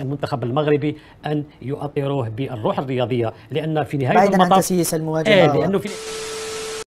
المنتخب المغربي أن يؤطروه بالروح الرياضية لأن في نهاية بعيدا عن المطاف تسييس المواجهه إيه لأنه في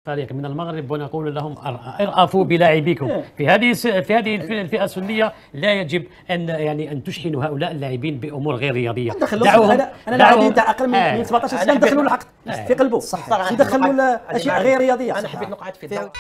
فريق من المغرب ونقول لهم إرأفوا بلاعبيكم. في هذه في هذه الفئة السنية لا يجب ان يعني أن تشحنوا هؤلاء اللاعبين بأمور غير رياضية. دعوهم أنا أنا لاعبين تاع أقل من, آه. 17 سنة ندخلوا العقد. في قلبه. صح يدخلوا الاشياء غير رياضية. أنا حبيت نقعد في الدور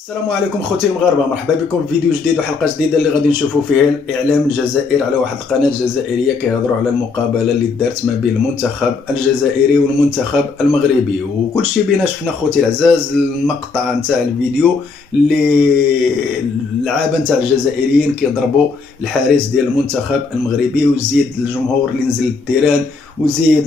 السلام عليكم خوتي المغاربة مرحبا بكم في فيديو جديد وحلقة جديدة اللي غادي نشوفوا فيها الإعلام الجزائري على واحد القناة جزائريه كيهضروا على المقابلة اللي دارت ما بين المنتخب الجزائري والمنتخب المغربي. وكل شيء بينا شفنا خوتي العزاز المقطع نتاع الفيديو اللي اللعابه نتاع الجزائريين كيضربوا الحارس ديال المنتخب المغربي وزيد الجمهور اللي نزل للتيران وزيد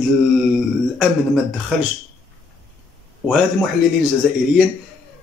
الأمن ما تدخلش وهاد المحللين الجزائريين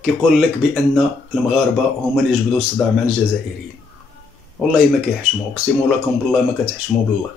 كيقول لك بأن المغاربة هما اللي جبدوا الصداع مع الجزائريين. والله ما كيحشموا. اقسم لكم بالله ما كتحشموا بالله.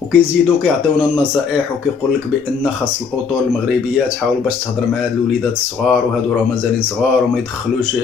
وكيزيدوا كيعطيونا النصائح وكيقول لك بأن خاص الاطر المغربية تحاول باش تهضر مع هاد الوليدات الصغار وهادو راه مازالين صغار وما يدخلوش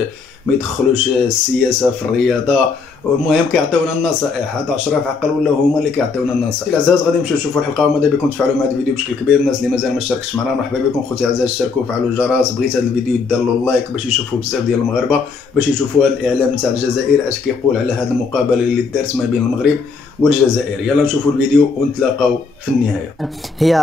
ما يدخلوش السياسة في الرياضة. المهم كيعطيونا النصائح. هاد اشراف عقل ولا هما اللي كيعطيونا النصائح؟ العزاز غادي نمشيو نشوفوا الحلقة وماذا بكم تفعلوا مع هذا الفيديو بشكل كبير. الناس اللي مازال ما اشتركش معنا مرحبا بكم. خوتي العزاز اشتركوا وفعلوا الجرس بغيت هذا الفيديو يدير اللايك باش يشوفوا بزاف ديال المغاربة باش يشوفوا هذا الإعلام تاع الجزائر اش كيقول على هذه المقابلة اللي دارت ما بين المغرب والجزائر. يلا نشوفوا الفيديو ونتلاقاو في النهاية. هي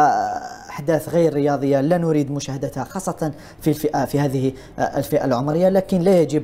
أحداث غير رياضية لا نريد مشاهدتها خاصة في الفئه في هذه الفئة العمرية لكن لا يجب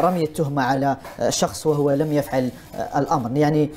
رمي التهمه على شخص وهو لم يفعل الأمر. يعني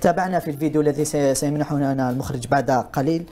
تابعنا في الفيديو الذي سيمنحنا المخرج بعد قليل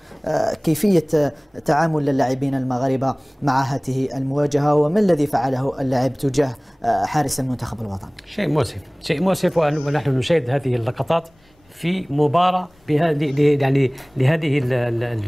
كيفية تعامل اللاعبين المغاربة مع هذه المواجهة وما الذي فعله اللاعب تجاه حارس المنتخب الوطني؟ شيء مؤسف شيء مؤسف ونحن نشاهد هذه اللقطات. في مباراة بهذه يعني لهذه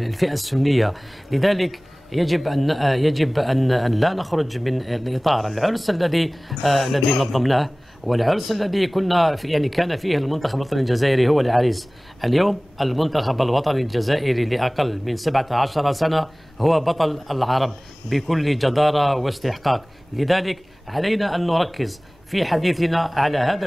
الفئة السنية. لذلك يجب ان يجب ان لا نخرج من الإطار. العرس الذي الذي نظمناه والعرس الذي كنا يعني كان فيه المنتخب الوطني الجزائري هو العريس. اليوم المنتخب الوطني الجزائري لأقل من 17 سنة هو بطل العرب بكل جدارة واستحقاق. لذلك علينا أن نركز في حديثنا على هذا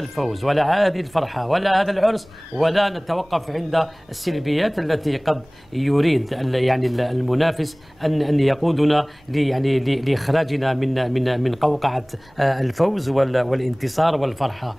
الفوز ولا هذه الفرحة ولا هذا العرس ولا نتوقف عند السلبيات التي قد يريد يعني المنافس أن أن يقودنا يعني لإخراجنا من من من قوقعة الفوز والانتصار والفرحة.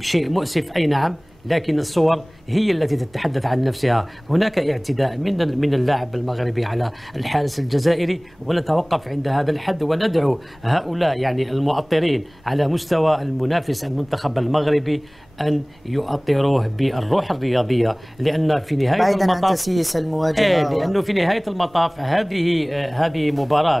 شيء مؤسف. أي نعم. لكن الصور هي التي تتحدث عن نفسها. هناك اعتداء من من اللاعب المغربي على الحارس الجزائري ونتوقف عند هذا الحد وندعو هؤلاء يعني المؤطرين على مستوى المنافس المنتخب المغربي أن يؤطروه بالروح الرياضية. لأن في نهاية بعيدا المطاف عن تسييس المواجهة. إيه لأنه في نهاية المطاف هذه هذه مباراة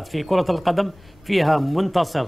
في كرة القدم فيها منتصر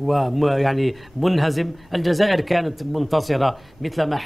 ويعني منهزم. الجزائر كانت منتصرة مثل ما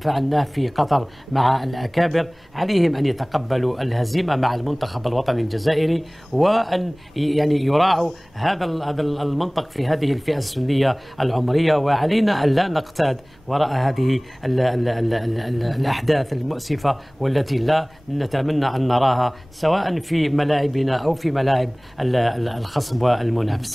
فعلناه في قطر مع الأكابر. عليهم أن يتقبلوا الهزيمة مع المنتخب الوطني الجزائري وأن يعني يراعوا هذا هذا المنطق في هذه الفئة السنية العمرية. وعلينا أن لا نقتاد وراء هذه ال ال ال ال الأحداث المؤسفة والتي لا نتمنى أن نراها سواء في ملاعبنا أو في ملاعب الخصم والمنافس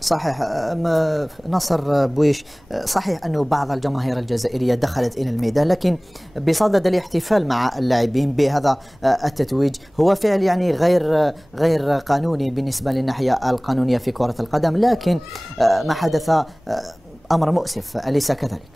صحيح. نصر بويش صحيح أنه بعض الجماهير الجزائرية دخلت إلى الميدان لكن بصدد الاحتفال مع اللاعبين بهذا التتويج هو فعل يعني غير غير قانوني بالنسبة للناحية القانونية في كرة القدم لكن ما حدث أمر مؤسف أليس كذلك؟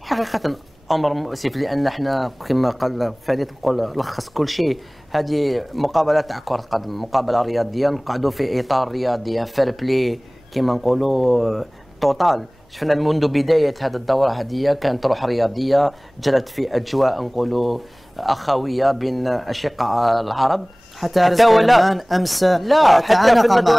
حقيقة أمر مؤسف لأن إحنا كما قال فريد نقول لخص كل شيء. هذه مقابلة تاع كرة قدم مقابلة رياضية نقعدوا في إطار رياضي fair-play كما نقولوا total شفنا منذ بداية هذه الدورة هذه كانت روح رياضية جرت في أجواء نقولوا أخوية بين أشقاء العرب. حتى, حتى ولا أمس لا حتى في الندوه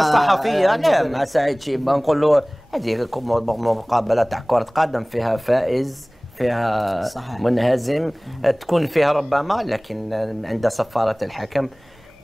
الصحفية لا مع سعيد شي نقول له هذه مقابلة تاع كرة قدم فيها فائز فيها صحيح. منهزم تكون فيها ربما لكن عند صفارة الحكم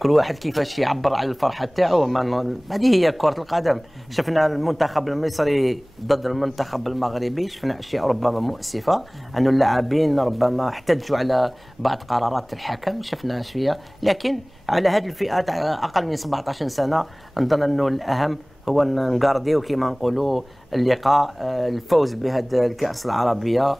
كل واحد كيفاش يعبر على الفرحة تاعو ما- هذه هي كرة القدم. شفنا المنتخب المصري ضد المنتخب المغربي شفنا أشياء ربما مؤسفة. انه اللاعبين ربما احتجوا على بعض قرارات الحكم شفنا شوية. لكن على هذه الفئات على أقل من 17 سنة نظن أنه الأهم هو أن نقارديو كما نقولوا اللقاء آه، الفوز بهذا الكأس العربية.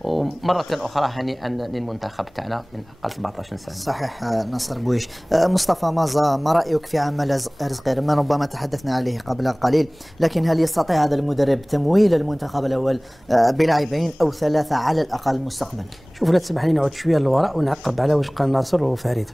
ومرة أخرى هنيئا للمنتخب تاعنا من أقل 17 سنة. صحيح آه، نصر بويش آه، مصطفى مازا ما رأيك في عمل رزق ما ربما تحدثنا عليه قبل قليل لكن هل يستطيع هذا المدرب تمويل المنتخب الأول آه، بلاعبين أو ثلاثة على الأقل مستقبلا؟ شوف لا تسمح لي نعود شوية للوراء ونعقب على واش قال ناصر وفريد.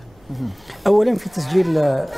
اولا في تسجيل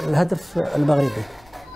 الهدف المغربي.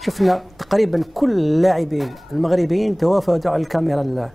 شفنا تقريبا كل اللاعبين المغربيين توافدوا على الكاميرا ال-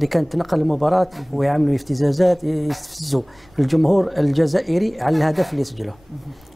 اللي كانت تنقل المباراة ويعملوا افتزازات يستفزوا الجمهور الجزائري على الهدف اللي سجله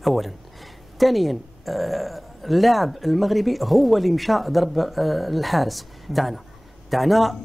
أولا. ثانيا آه، اللاعب المغربي هو اللي مشى ضرب آه، الحارس تاعنا. تاعنا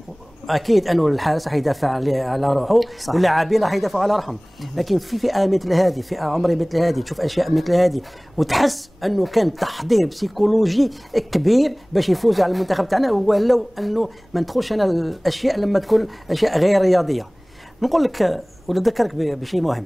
أكيد انه الحارس راح يدافع على روحه. واللاعبين راح يدافعوا على روحهم لكن في فئة مثل هذه فئة عمريه مثل هذه تشوف أشياء مثل هذه وتحس أنه كان تحضير بسيكولوجي كبير باش يفوز على المنتخب تاعنا ولو أنه ما ندخلش أنا الأشياء لما تكون أشياء غير رياضية. نقول لك ونذكرك بشيء مهم.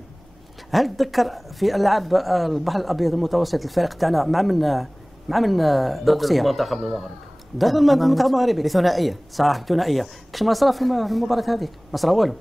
هل تذكر في ألعاب البحر الأبيض المتوسط الفريق تاعنا مع من مع من ضد؟ المنتخب المغربي. ضد المنتخب المغربي. بثنائية صح ثنائية. كش ما صرا في الم- في المباراة هذيك ما صرا والو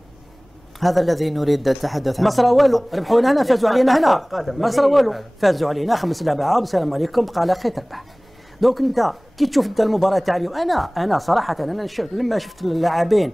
هذا الذي نريد التحدث عنه. ما صرا والو ربحونا هنا فازوا علينا هنا. ما صرا والو فازوا علينا. خمس لاعب السلام عليكم. بقى على خير. تربح دونك انت كي تشوف انت المباراة تاع اليوم أنا أنا صراحة أنا شفت لما شفت اللاعبين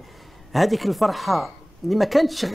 هذيك الفرحة اللي ما كانتش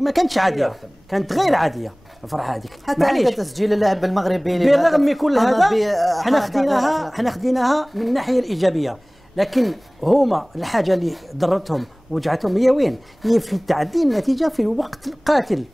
ما كانتش عادية. كانت غير عادية. الفرحه هذيك. حتى تسجيل اللاعب المغربي بالرغم من كل هذا حنا خديناها حنا خديناها من الناحية الإيجابية. لكن هما الحاجة اللي ضرتهم وجعتهم هي وين؟ هي في تعديل النتيجة في الوقت القاتل.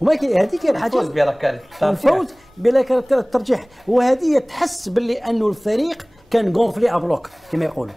وما هذيك هي الحاجة. الفوز بركات الفوز بلا كرة الترجيح. وهذه تحس باللي أنه الفريق كان غونفلي ابلوك كما يقولوا.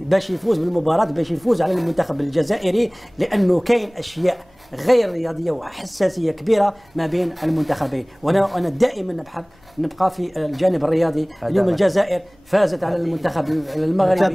باش يفوز بالمباراة باش يفوز على المنتخب الجزائري لأنه كاين أشياء غير رياضية وحساسية كبيرة ما بين المنتخبين. وأنا أنا دائما نبحث نبقى في الجانب الرياضي. اليوم الجزائر فازت على المنتخب المغربي.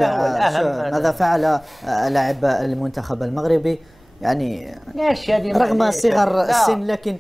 ماذا فعل لاعب المنتخب المغربي. يعني رغم صغر. السن لكن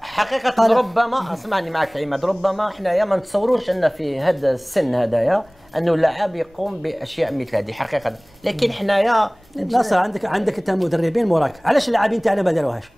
حقيقة قال- ربما أسمعني معك عماد ربما حنايا ما نتصوروش أن في هذا السن هذايا انه اللاعب يقوم بأشياء مثل هذه حقيقة لكن حنايا ناصر عندك عندك أنت مدربين موراك علاش اللاعبين تاعنا ما داروهاش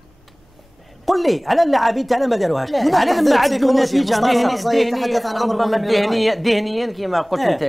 قل لي على اللاعبين تاعنا ما داروهاش على لما لا، عدلوا سيكولوجي، نتيجة مصطفى. نهائية. صحيح. يتحدث عن أمر ربما ذهنيا ذهنيا كما قلت. أنت.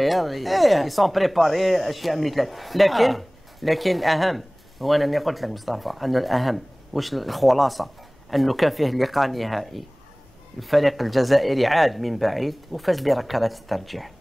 يسون بريباري اشياء مثل هذه لكن آه. لكن الأهم هو انني قلت لك مصطفى انه الأهم واش الخلاصة انه كان فيه لقاء نهائي الفريق الجزائري عاد من بعيد وفاز بركلات الترجيح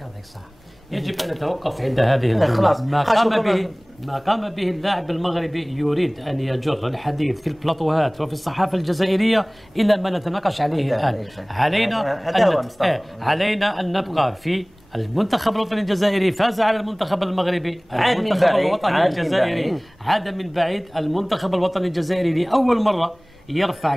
يعطيك الصحة يجب أن نتوقف عند هذه الجملة خلاص. ما قام. به ما قام به اللاعب المغربي يريد أن يجر الحديث في البلاطوهات وفي الصحافة الجزائرية إلى ما نتناقش عليه الآن هذا- علينا أن. آه، علينا أن نبقى في المنتخب الوطني الجزائري فاز على المنتخب المغربي عاد من المنتخب بعيد، الوطني عاد من الجزائري بعيد. عاد من بعيد المنتخب الوطني الجزائري لأول مرة يرفع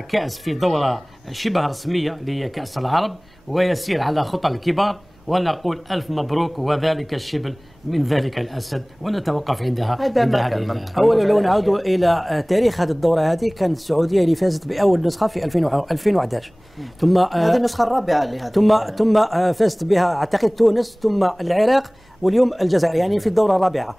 كأس في دورة شبه رسمية اللي هي كأس العرب ويسير على خطى الكبار ونقول ألف مبروك وذلك الشبل من ذلك الأسد ونتوقف عندها هذا عند هذه. اولا لو نعودوا إلى آه، تاريخ هذه الدورة هذه كانت السعودية اللي فازت بأول نسخة في 2000 2011 ثم آه، هذه النسخة الرابعة لهذا ثم ثم آه، فازت بها أعتقد تونس ثم العراق واليوم الجزائر يعني في الدورة الرابعة.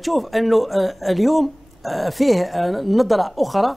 تشوف أنه آه، اليوم فيه نظرة أخرى آه،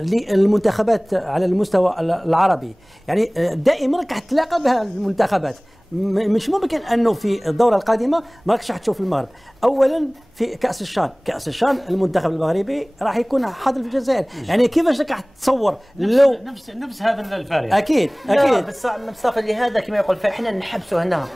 للمنتخبات على المستوى العربي. يعني آه، دائما راك تلاقى بها المنتخبات. مش ممكن أنه في الدورة القادمة ما راكش راح تشوف المغرب. اولا في كأس الشان. كأس الشان المنتخب المغربي راح يكون حاضر في الجزائر. يعني كيفاش راك تصور؟ لو نفس نفس هذا الفارق أكيد أكيد. بس مصطفى لهذا كما يقول فإحنا نحبسوا هنا.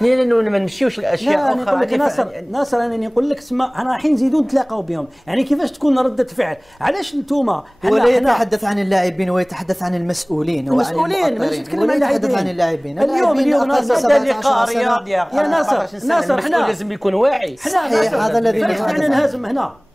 لأنه ما نمشيوش لا لاشياء أنا أخرى. نقول لك يعني ناصر ناصر أنا نقول لك اسمع أنا رايحين نزيدوا نتلاقاو بهم يعني كيفاش تكون ردة فعل؟ علاش انتوما هو لا يتحدث عن اللاعبين ويتحدث عن المسؤولين المسؤولين. يتكلم ولا عن يتحدث اللاعبين. عن اللاعبين. اليوم اليوم ناصر هذا 17 لقاء. رياضي يا ناصر، ناصر، حنا- لازم يكون واعي. صحيح، هذا الذي عنه. نهزم هنا؟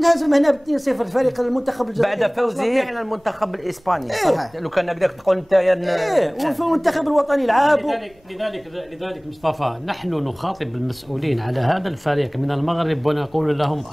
نهزم هنا ب 2-0 الفريق المنتخب الجزائري. بعد فوزه على المنتخب الإسباني. صحيح. لو كان هكذاك تقول أنت يا إيه وفي المنتخب الوطني لعب لذلك لذلك لذلك مصطفى نحن نخاطب المسؤولين على هذا الفريق من المغرب ونقول لهم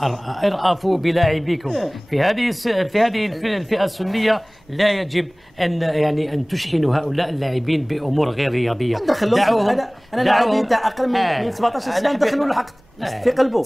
إرأفوا بلاعبيكم. في هذه الس- في هذه الف- الفئة السنية لا يجب ان يعني أن تشحنوا هؤلاء اللاعبين بأمور غير رياضية. ندخلوا أنا أنا لاعبين تاع أقل من, آه. من 17 أنا سنه الحق آه. في قلبه.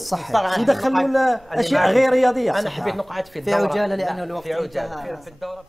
ندخلوا نقعد- أنا أشياء. غير رياضية أنا حبيت نقعد في في الدورة. عجالة لأنه الوقت في عجالة. في- في الدورة.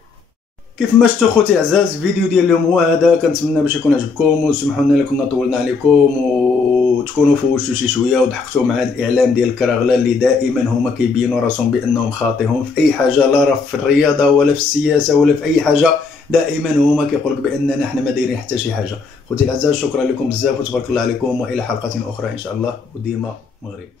كيف ما شفتوا خوتي العزاز الفيديو ديال اليوم هو هذا. كنتمنى باش يكون عجبكم وسمحوا لنا كنا طولنا عليكم وتكونوا فوشتوا شي شوية وضحكتوا مع هذا الإعلام ديال الكراغلة اللي دائما هما كيبينوا راسهم بأنهم خاطئهم في أي حاجة لا راه في الرياضة ولا في السياسة ولا في أي حاجة. دائما هما كيقول لك باننا حنا ما دايرين حتى شي حاجة. خوتي العزاز شكرا لكم بزاف وتبارك الله عليكم وإلى حلقة أخرى إن شاء الله وديما مغرب.